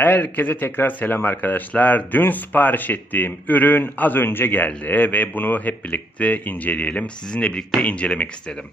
Herkese tekrar selam arkadaşlar. Dün sipariş ettiğim ürün az önce geldi ve bunu hep birlikte inceleyelim. Sizinle birlikte incelemek istedim.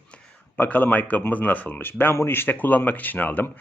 Bakalım ayakkabımız nasılmış. Ben bunu işte kullanmak için aldım.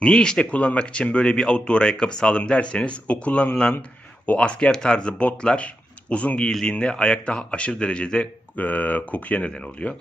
Niye işte kullanmak için böyle bir outdoor ayakkabı aldım derseniz o kullanılan o asker tarzı botlar uzun giyildiğinde ayakta aşırı derecede e, kokuya neden oluyor.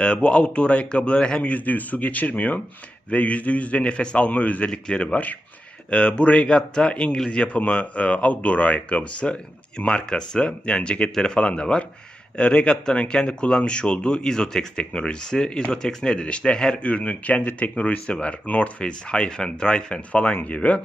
E, bu outdoor ayakkabıları hem %100 su geçirmiyor ve %100 de nefes alma özellikleri var. E, bu Regatta İngiliz yapımı e, outdoor ayakkabısı markası yani ceketleri falan da var. E, Regatta'nın kendi kullanmış olduğu Isotex teknolojisi. Isotex nedir? İşte her ürünün kendi teknolojisi var. North Face, Hyphen, Dryfen falan gibi.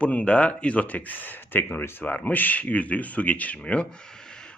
Bunun da Isotex teknolojisi varmış. %100 su geçirmiyor.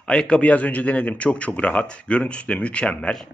Ayakkabıyı az önce denedim. Çok çok rahat. Görüntüsü de mükemmel.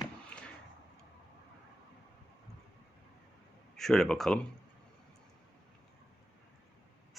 Şöyle bakalım.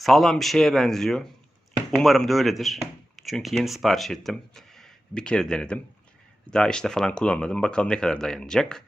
Sağlam bir şeye benziyor. Umarım da öyledir. Çünkü yeni sipariş ettim. Bir kere denedim. Daha işte falan kullanmadım. Bakalım ne kadar dayanacak.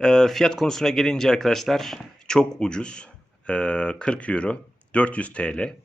Ee, fiyat konusuna gelince arkadaşlar çok ucuz. Ee, 40 euro. 400 TL.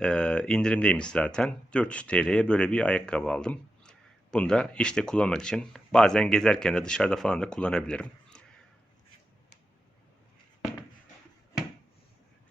Ee, indirimdeymiş zaten. 400 TL'ye böyle bir ayakkabı aldım. Bunu da işte kullanmak için bazen gezerken de dışarıda falan da kullanabilirim.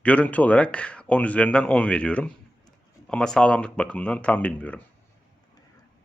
Görüntü olarak 10 üzerinden 10 veriyorum. Ama sağlamlık bakımından tam bilmiyorum.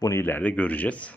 Bunu ileride göreceğiz.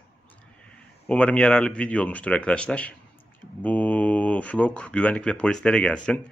Umarım yararlı bir video olmuştur arkadaşlar. Bu vlog güvenlik ve polislere gelsin.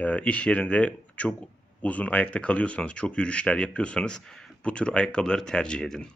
Ee, iş yerinde çok uzun ayakta kalıyorsanız, çok yürüyüşler yapıyorsanız bu tür ayakkabıları tercih edin.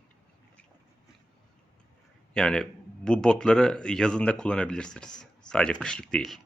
Yani bu botları yazında kullanabilirsiniz. Sadece kışlık değil.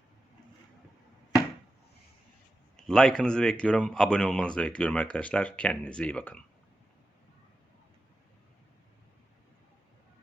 Like'ınızı bekliyorum. Abone olmanızı bekliyorum arkadaşlar. Kendinize iyi bakın.